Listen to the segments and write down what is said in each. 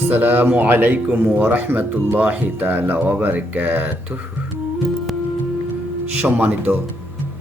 আসসালামু আলাইকুম ওরহমতুল্লাহি তাআলা বারাকাতুহু। সম্মানিত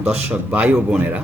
দর্শক ভাই ও বোনেরা,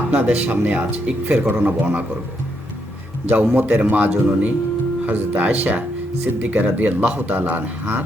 আপনাদের সামনে আজ ইকফের ঘটনা বর্ণনা করব, যা উম্মতের মা জননী হজরত আয়সা সিদ্দিকা রাদি আল্লাহ তালা আনহার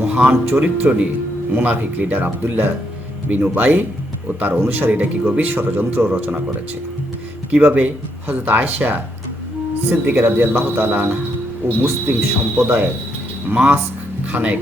মহান চরিত্র নিয়ে মুনাফিক লিডার আবদুল্লাহ বিন উবাই ও তার অনুসারীরা কি গভীর ষড়যন্ত্র রচনা করেছে। কীভাবে হজরত আয়সা সিদ্দিকা রাদি আল্লাহ ও মুসলিম সম্প্রদায়ের মাস খানেক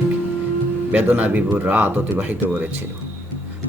বেদনা বিভুর রাত অতিবাহিত করেছিল।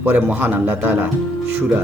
পরে মহান আল্লাহ তালা সুরা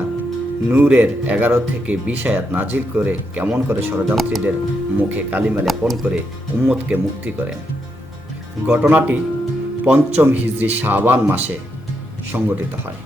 নূরের এগারো থেকে বিশ আয়াত নাজিল করে কেমন করে ষড়যন্ত্রীদের মুখে কালিমা লেপন করে উম্মতকে মুক্তি করেন। ঘটনাটি পঞ্চম হিজরি শাবান মাসে সংগঠিত হয়।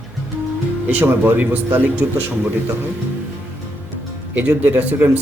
এই সময় বরবি মুস্তালিক যুদ্ধ সংগঠিত হয়। এই যুদ্ধে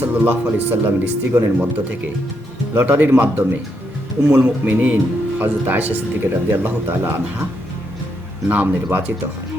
সাল্লাহ আলি সাল্লামের স্ত্রীগণের মধ্য থেকে লটারির মাধ্যমে উমুল মুকমিনিন হজরত আয়সা সিদ্দিক রাদি আল্লাহ তালা আনহা নাম নির্বাচিত হয়।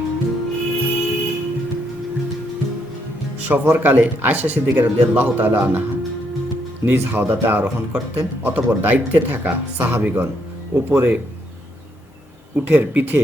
সফরকালে আয়সা সিদ্দিক রাদি আল্লাহ তালা আনহা নিজ হাওদাতে আরোহণ করতেন অতপর দায়িত্বে থাকা সাহাবিগণ উপরে উঠের পিঠে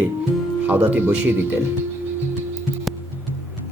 হাওদাটি বসিয়ে দিতেন।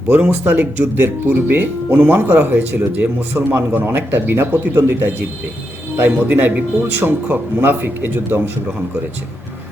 বনু মুস্তালিক যুদ্ধের পূর্বে অনুমান করা হয়েছিল যে মুসলমানগণ অনেকটা বিনা প্রতিদ্বন্দ্বিতায় জিতবে। তাই মদিনায় বিপুল সংখ্যক মুনাফিক এ যুদ্ধে অংশগ্রহণ করেছে।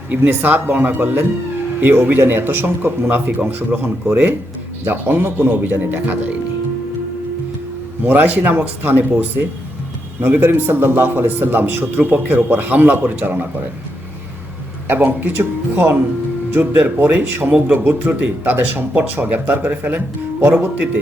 ইবনে সাদ বর্ণনা করলেন এই অভিযানে এত সংখ্যক মুনাফিক অংশগ্রহণ করে যা অন্য কোনো অভিযানে দেখা যায়নি। মোরাইশি নামক স্থানে পৌঁছে নবী করিম সাল্লাহ আলাইসাল্লাম শত্রুপক্ষের ওপর হামলা পরিচালনা করেন এবং কিছুক্ষণ যুদ্ধের পরেই সমগ্র গোত্রটি তাদের সম্পদ সহ গ্রেপ্তার করে ফেলেন পরবর্তীতে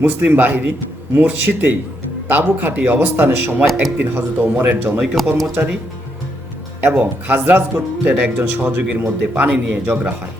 মুসলিম বাহিনী মুর্শিতেই তাবু খাটি অবস্থানের সময় একদিন হজরত ওমরের জনৈক কর্মচারী এবং খাজরাজ গোত্রের একজন সহযোগীর মধ্যে পানি নিয়ে ঝগড়া হয়।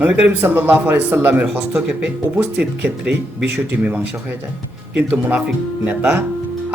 নবী করিম সাল্লাহ আলাইসাল্লামের হস্তক্ষেপে উপস্থিত ক্ষেত্রেই বিষয়টি মীমাংসা হয়ে যায়। কিন্তু মুনাফিক নেতা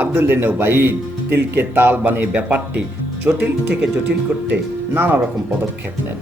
আবদুল্লিন বাইদ তিলকে তাল বানিয়ে ব্যাপারটি জটিল থেকে জটিল করতে নানা রকম পদক্ষেপ নেন।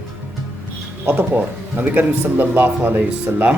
অতপর নবী করিম সাল্লাহ আলাইসাল্লাম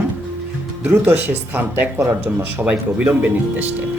দ্রুত সে স্থান ত্যাগ করার জন্য সবাইকে অবিলম্বে নির্দেশ দেন।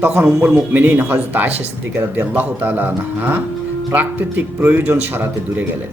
তখন উম্মুল মুকমিনিন হজরত আয়েশা সিদ্দিকা রাদি আল্লাহ তালা আনহা প্রাকৃতিক প্রয়োজন সারাতে দূরে গেলেন।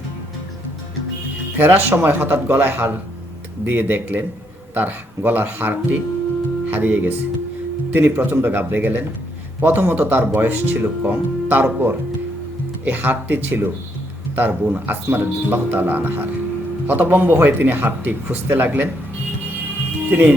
ফেরার সময় হঠাৎ গলায় হার দিয়ে দেখলেন, তার গলার হারটি হারিয়ে গেছে। তিনি প্রচণ্ড গাবড়ে গেলেন। প্রথমত তার বয়স ছিল কম, তার উপর এই হারটি ছিল তার বোন আসমার আল্লাহ তালা আনাহার। হতবম্ব হয়ে তিনি হারটি খুঁজতে লাগলেন। তিনি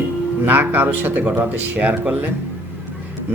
না কারোর সাথে ঘটনাটি শেয়ার করলেন,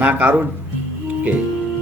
না কারুরকে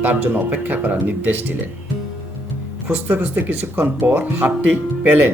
তার জন্য অপেক্ষা করার নির্দেশ দিলেন। খুঁজতে খুঁজতে কিছুক্ষণ পর হাতটি পেলেন,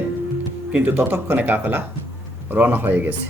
কিন্তু ততক্ষণে কাফেলা রওনা হয়ে গেছে।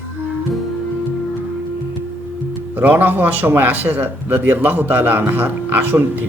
রওনা হওয়ার সময় আসে রাদি আল্লাহ তালা আনহার আসনটি,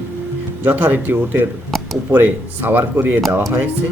যথারীতি উটের উপরে সাওয়ার করিয়ে দেওয়া হয়েছে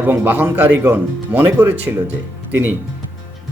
এবং বাহনকারীগণ মনে করেছিল যে তিনি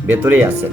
ভেতরেই আছেন।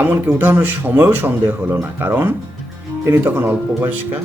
এমনকি উঠানোর সময়ও সন্দেহ হলো না, কারণ তিনি তখন অল্প বয়স্কা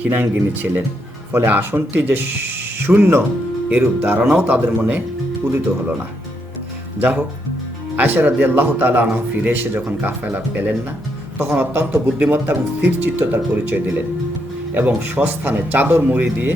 হীনাঙ্গিনী ছিলেন। ফলে আসনটি যে শূন্য এরূপ ধারণাও তাদের মনে উদিত হলো না। যা হোক আয়সারাদি আল্লাহ তালা আনহ ফিরে এসে যখন কাফেলা পেলেন না, তখন অত্যন্ত বুদ্ধিমত্তা এবং স্থির চিত্ততার পরিচয় দিলেন এবং স্বস্থানে চাদর মুড়ি দিয়ে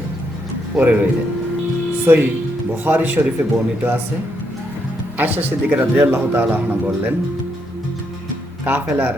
পরে রইলেন। সই বহারি শরীফে বর্ণিত আছে। আয়সা সিদ্দিকা রাজি আল্লাহ তালাহনা বললেন, কাফেলার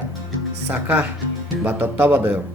সাকাহ বা তত্ত্বাবধায়ক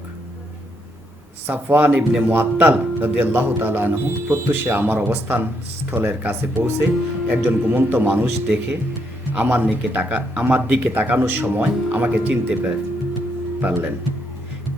সাফওয়ান ইবনে মুআত্তাল রদি আল্লাহ তালু প্রত্যুষে আমার অবস্থান স্থলের কাছে পৌঁছে একজন ঘুমন্ত মানুষ দেখে আমার দিকে টাকা, আমার দিকে তাকানোর সময় আমাকে চিনতে পারলেন।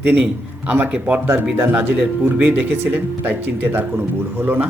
তিনি আমাকে পর্দার বিধান নাজিলের পূর্বেই দেখেছিলেন, তাই চিনতে তার কোনো ভুল হলো না।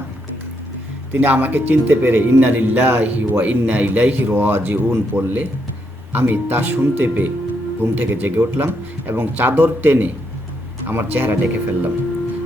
তিনি আমাকে চিনতে পেরে ইন্নালিল্লাহি ওয়া ইন্না ইলাইহি রাজিউন পড়লে আমি তা শুনতে পেয়ে ঘুম থেকে জেগে উঠলাম এবং চাদর টেনে আমার চেহারা ডেকে ফেললাম।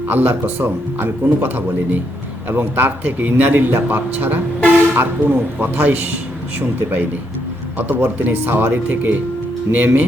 আল্লাহর কসম, আমি কোনো কথা বলিনি এবং তার থেকে ইন্নালিল্লা পাপ ছাড়া আর কোনো কথাই শুনতে পাইনি। অতপর তিনি সাওয়ারি থেকে নেমে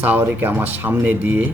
সাওয়ারিকে আমার সামনে দিয়ে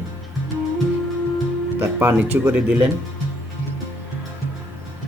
তার পা নিচু করে দিলেন।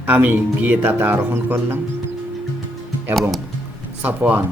আমি গিয়ে তাতে আরোহণ করলাম এবং সাফওয়ান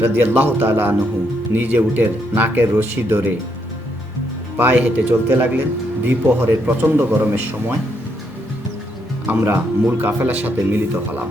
রাদি আল্লাহ তালা আনহু নিজে উঠের নাকের রশি ধরে পায়ে হেঁটে চলতে লাগলেন। দ্বিপ্রহরের প্রচণ্ড গরমের সময় আমরা মূল কাফেলার সাথে মিলিত হলাম।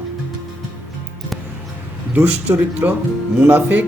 দুশ্চরিত্র, মুনাফিক,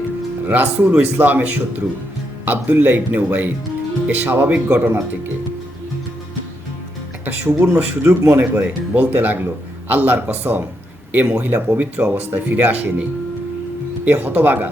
রাসূল ইসলামের শত্রু আবদুল্লাহ ইবনে উবাইদ এ স্বাভাবিক ঘটনাটিকে একটা সুবর্ণ সুযোগ মনে করে বলতে লাগল, আল্লাহর কসম, এ মহিলা পবিত্র অবস্থায় ফিরে আসেনি। এ হতবাগা,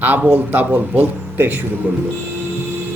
আবল তাবল বলতে শুরু করল।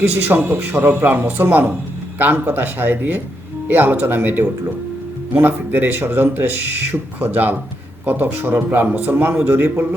কিছু সংখ্যক সরলপ্রাণ মুসলমানও কান কথা সায় দিয়ে এই আলোচনা মেটে উঠল। মুনাফিকদের এই ষড়যন্ত্রের সূক্ষ্ম জাল কতক সরলপ্রাণ মুসলমানও জড়িয়ে পড়ল।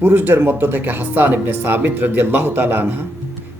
পুরুষদের মধ্য থেকে হাসান ইবনে সাবিত রাজিয়াল্লাহ তালা আনহা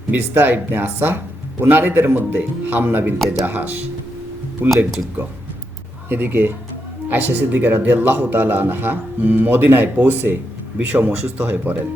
মিস্তা ইবনে আসা ও নারীদের মধ্যে হামনা বিনতে জাহাজ উল্লেখযোগ্য। এদিকে আয়সা সিদ্দিকা রাদিয়াল্লাহু তাআলা আনহা মদিনায় পৌঁছে বিষম অসুস্থ হয়ে পড়েন।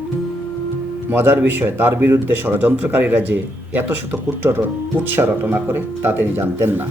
মজার বিষয়, তার বিরুদ্ধে ষড়যন্ত্রকারীরা যে এত শত কুট্র কুৎসা রটনা করে, তা তিনি জানতেন না।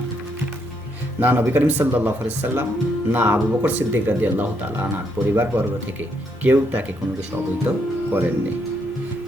না নবী করিম সাল্লাহ না আবু বকর সিদ্দিক রাদি আল্লাহ তালা আনার পরিবার বর্গ থেকে কেউ তাকে কোনো কিছু অবহিত করেননি।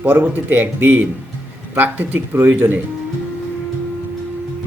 পরবর্তীতে একদিন প্রাকৃতিক প্রয়োজনে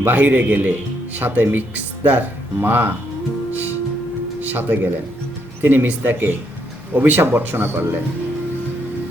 বাহিরে গেলে সাথে মিক্সদার মা সাথে গেলেন। তিনি মিস্তাকে অভিশাপ বর্ষনা করলেন।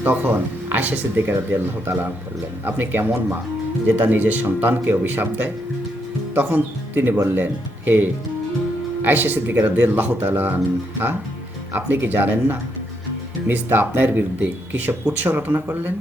তখন আয়সা সিদ্দিকা রাদি আল্লাহ তালা বললেন, আপনি কেমন মা যে তার নিজের সন্তানকে অভিশাপ দেয়? তখন তিনি বললেন, হে আয়সা সিদ্দিকা রাদি আল্লাহ হা আপনি কি জানেন না মিস্তা আপনার বিরুদ্ধে কিসব কুৎস রটনা করলেন?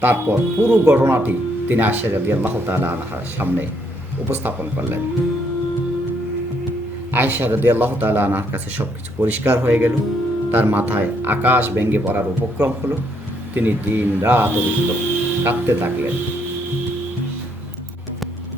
তারপর পুরো ঘটনাটি তিনি আয়সা রাদি আল্লাহ তালাহার সামনে উপস্থাপন করলেন। আয়সা রাদি আল্লাহ তালা আনার কাছে সব কিছু পরিষ্কার হয়ে গেল। তার মাথায় আকাশ ব্যঙ্গে পড়ার উপক্রম হলো। তিনি দিন রাত অভিযুক্ত কাঁদতে থাকলেন।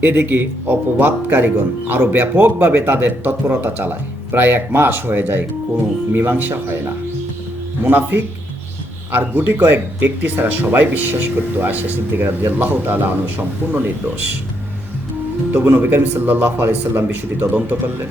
এদিকে অপবাদকারীগণ আরও ব্যাপকভাবে তাদের তৎপরতা চালায়। প্রায় এক মাস হয়ে যায়, কোনো মীমাংসা হয় না। মুনাফিক আর গুটি কয়েক ব্যক্তি ছাড়া সবাই বিশ্বাস করতো সিদ্দিক রাদিয়াল্লাহু তাআলা আনহু সম্পূর্ণ নির্দোষ। তবু নবী করিম সাল্লাল্লাহু আলাইহি সাল্লাম বিষয়টি তদন্ত করলেন।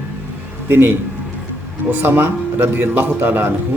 তিনি ওসামা রাদিয়াল্লাহু আনহু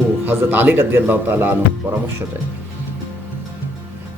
ও হযরত আলী রাদিয়াল্লাহু আনহু পরামর্শ দেয়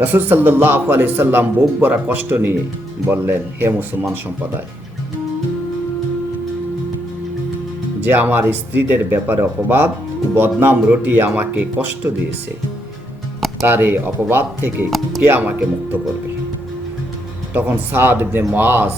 রাসূল সাল্লাল্লাহু আলাইহি সাল্লাম বুক ভরা কষ্ট নিয়ে বললেন, হে মুসলমান সম্প্রদায়, যে আমার স্ত্রীদের ব্যাপারে অপবাদ বদনাম রটিয়ে আমাকে কষ্ট দিয়েছে তার এই অপবাদ থেকে কে আমাকে মুক্ত করবে? তখন সাদ ইবনে মাস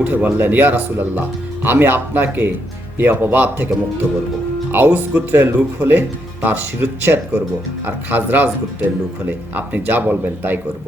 উঠে বললেন, ইয়া রাসূলুল্লাহ, আমি আপনাকে এই অপবাদ থেকে মুক্ত করব। আউস গোত্রের লোক হলে তার শিরুচ্ছেদ করব আর খাজরাজ গোত্রের লোক হলে আপনি যা বলবেন তাই করব।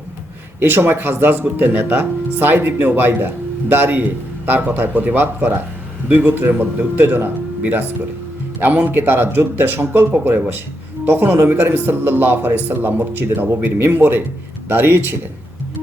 এই সময় খাজরাজ গোত্রের নেতা সাইদ ইবনে ওবাইদা দাঁড়িয়ে তার কথায় প্রতিবাদ করা দুই গোত্রের মধ্যে উত্তেজনা বিরাজ করে। এমনকি তারা যুদ্ধের সংকল্প করে বসে। তখনও নবী করিম সাল্লাহ আলাইসাল্লাম মসজিদে নববীর মেম্বরে দাঁড়িয়েছিলেন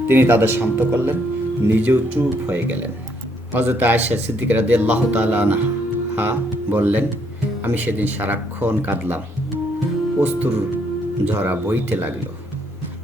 তিনি তাদের শান্ত করলেন, নিজেও চুপ হয়ে গেলেন। হজরত আয়সা সিদ্দিকের রাদি আল্লাহ হা বললেন, আমি সেদিন সারাক্ষণ কাঁদলাম। অস্তুর ঝরা বইতে লাগল।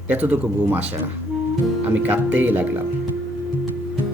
এতটুকু ঘুম আসে না। আমি কাঁদতেই লাগলাম।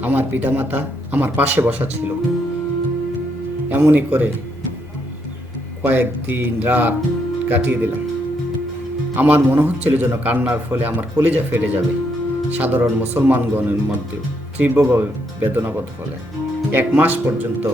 আমার পিতামাতা আমার পাশে বসা ছিল। এমনই করে কয়েকদিন রাত কাটিয়ে দিলাম। আমার মনে হচ্ছিল যেন কান্নার ফলে আমার কলিজা ফেটে যাবে। সাধারণ মুসলমানগণের মধ্যে তীব্রভাবে বেদনাবোধ হলে এক মাস পর্যন্ত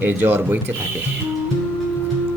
এই জ্বর বইতে থাকে।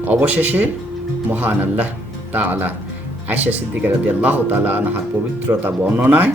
অবশেষে মহান আল্লাহ তাআলা আয়সা সিদ্দিকা রাদি আল্লাহ তালা আনহার পবিত্রতা বর্ণনায়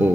ও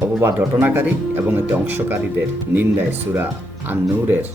অপবাদ রটনাকারী এবং এতে অংশকারীদের নিন্দায় সুরা আর নূরের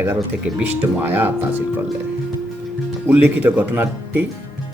এগারো থেকে বিশতম আয়াত নাজিল করলেন। উল্লেখিত ঘটনাটি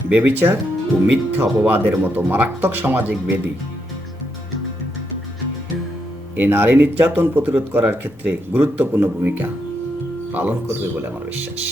বেবিচার ও মিথ্যা অপবাদের মতো মারাত্মক সামাজিক বেদী। এ নারী নির্যাতন প্রতিরোধ করার ক্ষেত্রে গুরুত্বপূর্ণ ভূমিকা পালন করবে বলে আমার বিশ্বাস।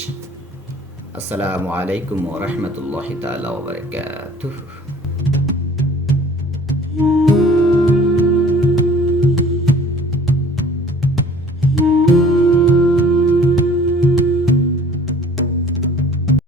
আসসালামু আলাইকুম রহমতুল্লাহ তালা বারকাত